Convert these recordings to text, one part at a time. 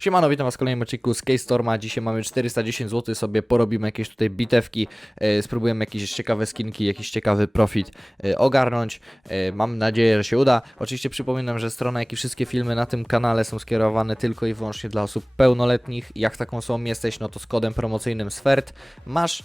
Siemano, witam was w kolejnym odcinku z K-Storma. Dzisiaj mamy 410 zł, sobie porobimy jakieś tutaj bitewki, e, spróbujemy jakieś ciekawe skinki, jakiś ciekawy profit e, ogarnąć. E, mam nadzieję, że się uda. Oczywiście przypominam, że strona, jak i wszystkie filmy na tym kanale są skierowane tylko i wyłącznie dla osób pełnoletnich. Jak taką osobą jesteś, no to z kodem promocyjnym SWERT masz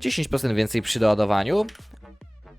10% więcej przy doładowaniu.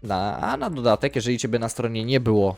Na, a na dodatek, jeżeli Ciebie na stronie nie było,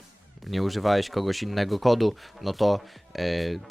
nie używałeś kogoś innego kodu, no to e,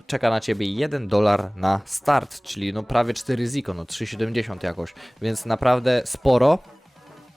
czeka na Ciebie 1 dolar na start, czyli no prawie 4 ziko, no 3,70 jakoś, więc naprawdę sporo,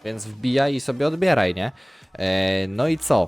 więc wbijaj i sobie odbieraj, nie? E, no i co?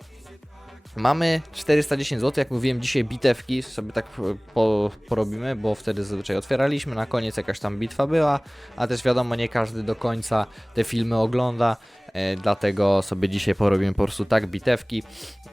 Mamy 410 zł, jak mówiłem dzisiaj bitewki sobie tak po, po, porobimy, bo wtedy zazwyczaj otwieraliśmy, na koniec jakaś tam bitwa była, a też wiadomo nie każdy do końca te filmy ogląda, e, dlatego sobie dzisiaj porobimy po prostu tak bitewki,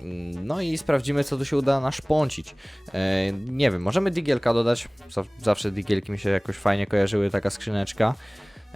Mm, no i sprawdzimy co tu się uda naszpącić. E, nie wiem, możemy digielka dodać, Zaw- zawsze digielki mi się jakoś fajnie kojarzyły, taka skrzyneczka.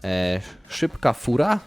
E, szybka fura,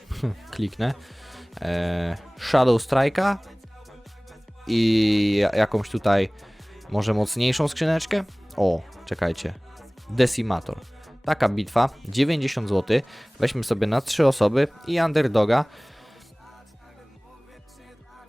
kliknę, Shadow Strike'a, i ja- jakąś tutaj może mocniejszą skrzyneczkę. O, czekajcie. Decimator. Taka bitwa, 90 zł. Weźmy sobie na 3 osoby i underdoga.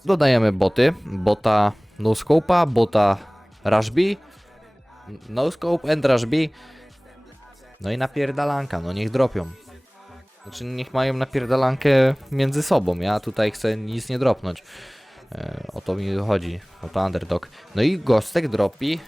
Dodajemy boty. Bota no scope'a, bota rushby. No scope and rushby. No i napierdalanka, no niech dropią. Znaczy niech mają napierdalankę między sobą. Ja tutaj chcę nic nie dropnąć. E, o to mi chodzi, o to underdog. No i Gostek dropi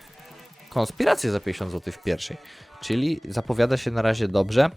konspirację za 50 zł w pierwszej. Czyli zapowiada się na razie dobrze.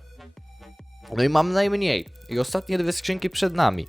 No i mam najmniej. I ostatnie dwie skrzynki przed nami.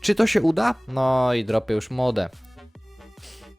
Czy to się uda? No i dropię już modę.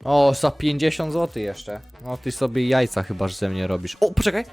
O, za 50 zł jeszcze. No ty sobie jajca chyba ze mnie robisz. O, poczekaj.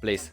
Please.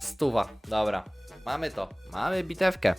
Stuwa, dobra. Mamy to. Mamy bitewkę.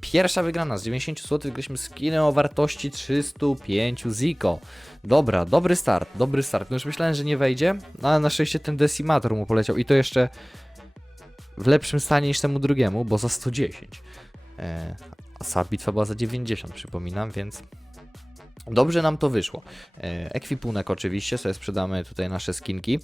Pierwsza wygrana z 90 zł wygraliśmy skiny o wartości 305 ziko. Dobra, dobry start, dobry start. No już myślałem, że nie wejdzie, no ale na szczęście ten decimator mu poleciał i to jeszcze w lepszym stanie niż temu drugiemu, bo za 110. E, a sama bitwa była za 90, przypominam, więc dobrze nam to wyszło. E, ekwipunek oczywiście, sobie sprzedamy tutaj nasze skinki.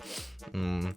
Mm.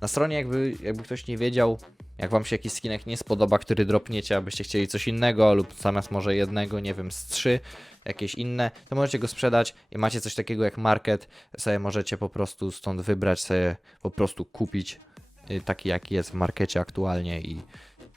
Na stronie jakby, jakby ktoś nie wiedział, jak wam się jakiś skinek nie spodoba, który dropniecie, abyście chcieli coś innego, lub zamiast może jednego, nie wiem, z trzy, jakieś inne, to możecie go sprzedać i macie coś takiego jak market, sobie możecie po prostu stąd wybrać, sobie po prostu kupić y, taki jaki jest w markecie aktualnie i,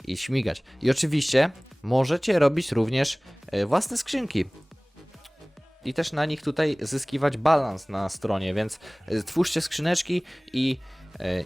i śmigać. I oczywiście możecie robić również y, własne skrzynki. I też na nich tutaj zyskiwać balans na stronie, więc y, twórzcie skrzyneczki i,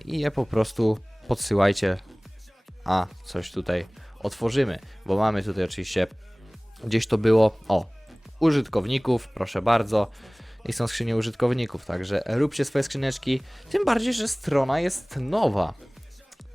i je po prostu podsyłajcie a coś tutaj otworzymy, bo mamy tutaj oczywiście gdzieś to było, o, użytkowników, proszę bardzo. I są skrzynie użytkowników, także róbcie swoje skrzyneczki, tym bardziej, że strona jest nowa.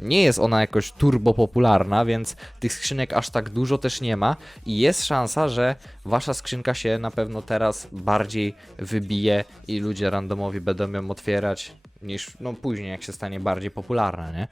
Nie jest ona jakoś turbo popularna, więc tych skrzynek aż tak dużo też nie ma i jest szansa, że wasza skrzynka się na pewno teraz bardziej wybije i ludzie randomowi będą ją otwierać niż no później jak się stanie bardziej popularna, nie?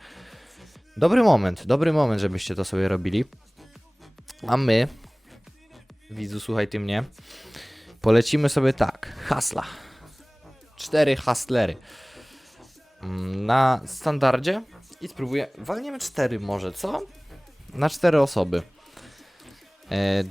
Dobry moment, dobry moment, żebyście to sobie robili. A my, widzu, słuchaj ty mnie, polecimy sobie tak, hasla. Cztery hustlery. Mm, Na standardzie i spróbuję, walniemy cztery może, co? Na cztery osoby. E,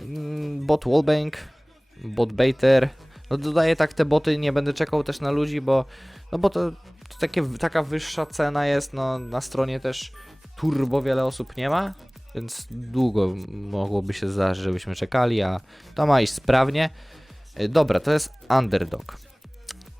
mm, bot wallbang, bot baiter. No dodaję tak te boty, nie będę czekał też na ludzi, bo no bo to, to takie, taka wyższa cena jest, no na stronie też turbo wiele osób nie ma, więc długo mogłoby się zdarzyć, żebyśmy czekali, a to ma iść sprawnie. Y, Dobra, to jest underdog.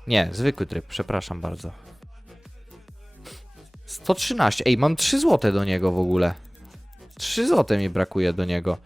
Nie, zwykły tryb, przepraszam bardzo. 113, ej, mam 3 złote do niego w ogóle. 3 złote mi brakuje do niego.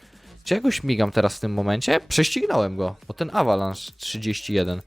Czy ja go śmigam teraz w tym momencie? Prześcignąłem go, bo ten Avalanche 31.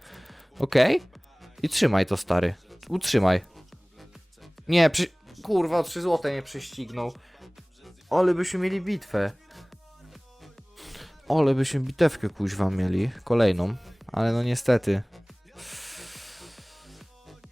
Okej. I trzymaj to, stary. Utrzymaj. Nie, przy... Kurwa, o 3 złote nie prześcignął. Ale byśmy mieli bitwę. Ale byśmy bitewkę kuźwa mieli. Kolejną. Ale no niestety.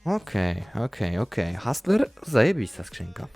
Okej, okej, okej. Hustler, zajebista skrzynka.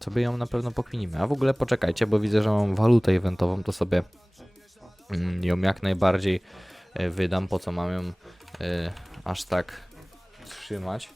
Sobie ją na pewno pokminimy. A w ogóle poczekajcie, bo widzę, że mam walutę eventową, to sobie mm, ją jak najbardziej e, wydam. Po co mam ją e, aż tak utrzymać.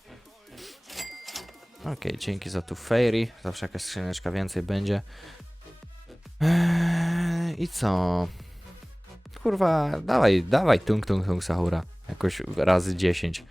Okej, dzięki za tu Fairy. Zawsze jakaś skrzyneczka więcej będzie. Eee, I co? Kurwa, dawaj, dawaj tung tung tung Sahura. Jakoś razy 10.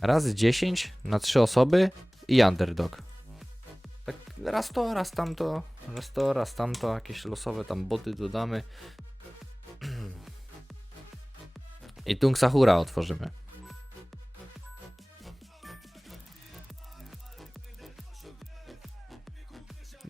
Razy 10 na 3 osoby i underdog. Tak raz to, raz tamto, raz to, raz tamto, jakieś losowe tam boty dodamy. I tung Sahura otworzymy.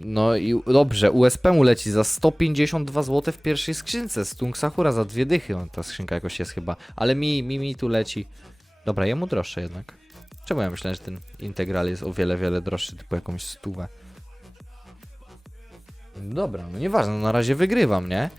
No i dobrze, USP mu leci za 152 zł w pierwszej skrzynce. Stung Sakura za dwie dychy. On, ta skrzynka jakoś jest chyba. Ale mi, mi, mi tu leci. Dobra, jemu droższe jednak. Czemu ja myślałem, że ten integral jest o wiele, wiele droższy, typu jakąś stówę. Dobra, no nieważne, no na razie wygrywam, nie?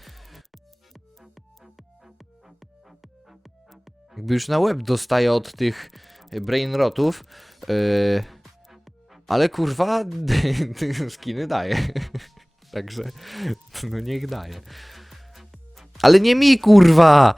Jakby już na łeb dostaję od tych brainrotów. Yy, ale kurwa, skiny daje. Także, no niech daje. Ale nie mi kurwa!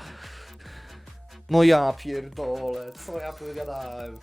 No ja pierdolę, co ja pogadałem?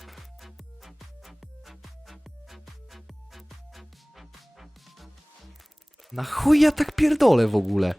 Na chuj ja tak pierdolę w ogóle?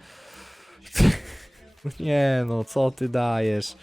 Nie no, co ty dajesz?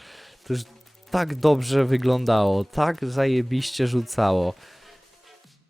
To już tak dobrze wyglądało, tak zajebiście rzucało.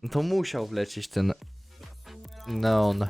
No to musiał wlecieć ten Neon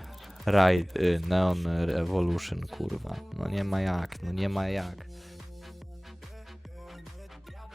Ride, y, Neon Revolution, kurwa. No nie ma jak, no nie ma jak.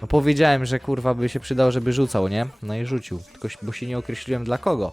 No powiedziałem, że kurwa by się przydał, żeby rzucał, nie? No i rzucił, tylko bo się nie określiłem dla kogo.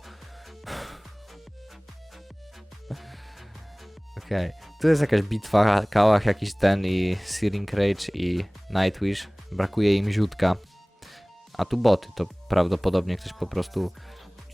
Okej, tu jest jakaś bitwa, Kałach jakiś ten i Searing Rage i Nightwish. Brakuje im ziutka. A tu boty, to prawdopodobnie ktoś po prostu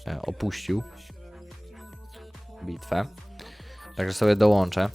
e, opuścił bitwę. Także sobie dołączę.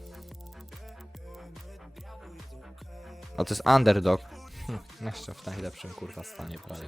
A to jest underdog. Hm, jeszcze w najlepszym kurwa stanie prawie.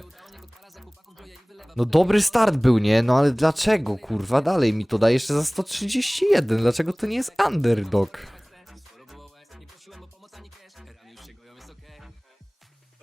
No dobry start był, nie? No ale dlaczego kurwa dalej mi to daje jeszcze za 131? Dlaczego to nie jest underdog?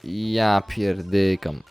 Ja pierdykam.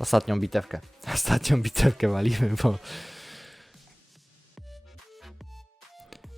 Ostatnią bitewkę. Ostatnią bitewkę walimy, bo...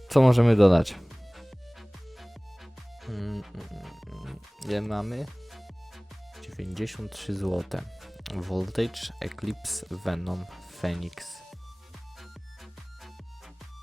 Co możemy dodać? Mm, mm, mm. Ile mamy? 93 zł. Voltage, Eclipse, Venom, Phoenix.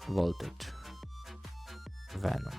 Voltage. Venom.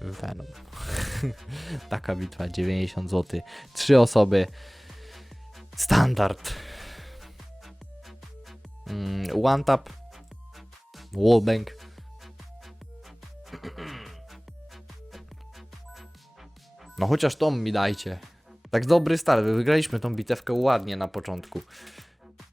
Venom. Taka bitwa, 90 zł. Trzy osoby. Standard. Mm, one tap. Wallbang. No chociaż tą mi dajcie. Tak dobry start. Wygraliśmy tą bitewkę ładnie na początku.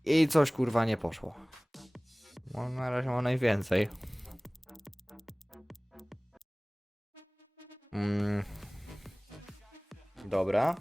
I coś kurwa nie poszło. No, na razie ma najwięcej. Mm. Dobra.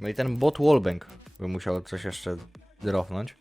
No i ten bot wallbang by musiał coś jeszcze dropnąć.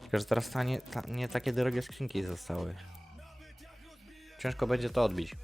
Tylko, że teraz ta nie, ta, nie takie drogie skrzynki zostały. Ciężko będzie to odbić.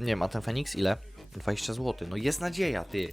Nie ma ten Fenix ile? 20 zł. No jest nadzieja, ty.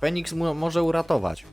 Fenix może uratować.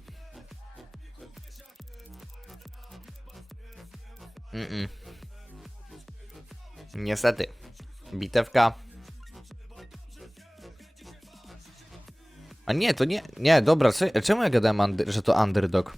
Mm-mm. Niestety. Bitewka. A nie, to nie. Nie, dobra, czemu ja gadałem, że to underdog?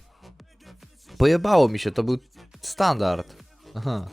Pojebało mi się, to był standard. Aha.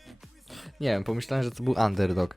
nie wiem, pomyślałem, że to był underdog.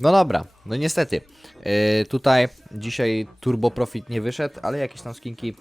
No dobra, no niestety. Yy, tutaj dzisiaj Turbo Profit nie wyszedł, ale jakieś tam skinki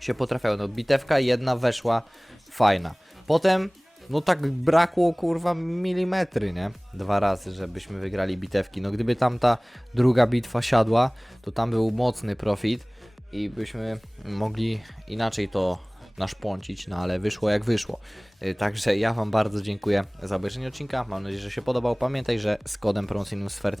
się potrafiały. No bitewka jedna weszła, fajna. Potem, no tak brakło kurwa milimetry, nie? Dwa razy, żebyśmy wygrali bitewki. No gdyby tamta druga bitwa siadła, to tam był mocny profit i byśmy mogli inaczej to naszpącić, no ale wyszło jak wyszło. Y, Także ja Wam bardzo dziękuję za obejrzenie odcinka. Mam nadzieję, że się podobał. Pamiętaj, że z kodem promocyjnym SFERT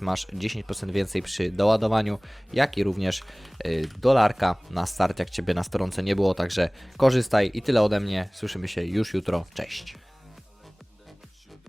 masz 10% więcej przy doładowaniu, jak i również y, dolarka na start, jak Ciebie na stronce nie było. Także korzystaj i tyle ode mnie. Słyszymy się już jutro. Cześć.